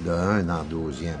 de un dans le deuxième.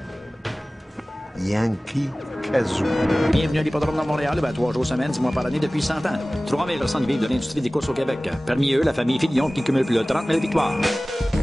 Yankee Kazoo. Bienvenue à l'hippodrome de Montréal, ben, trois jours semaine, six mois par année depuis 100 ans. 3000 vivent de l'industrie des courses au Québec. Parmi eux, la famille Filion qui cumule plus de 30 000 victoires.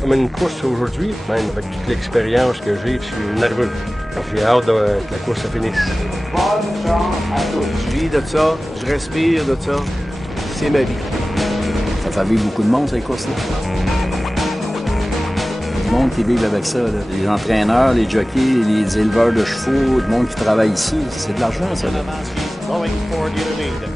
Comme une course aujourd'hui, même avec toute l'expérience que j'ai, je suis nerveux. J'ai hâte de, que la course se finisse. Je vis de ça, je respire de ça. C'est ma vie. Ça fait vivre beaucoup de monde, ces courses-là. Monde qui vit avec ça. Là. Les entraîneurs, les jockeys, les éleveurs de chevaux, le monde qui travaille ici. C'est de l'argent, ça. Là.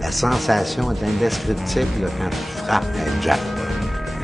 La sensation est indescriptible quand tu frappes un jackpot.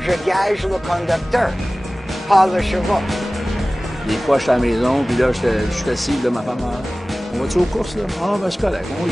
Je gage le conducteur, pas le cheval. Des fois, je suis à la maison, puis là, je suis assis, là, ma femme, ah, on va-tu aux courses, là? Ah, ben, c'est correct, on y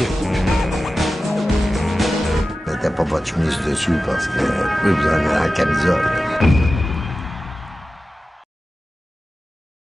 Mettez pas votre chemise dessus parce que vous en avez la camisole.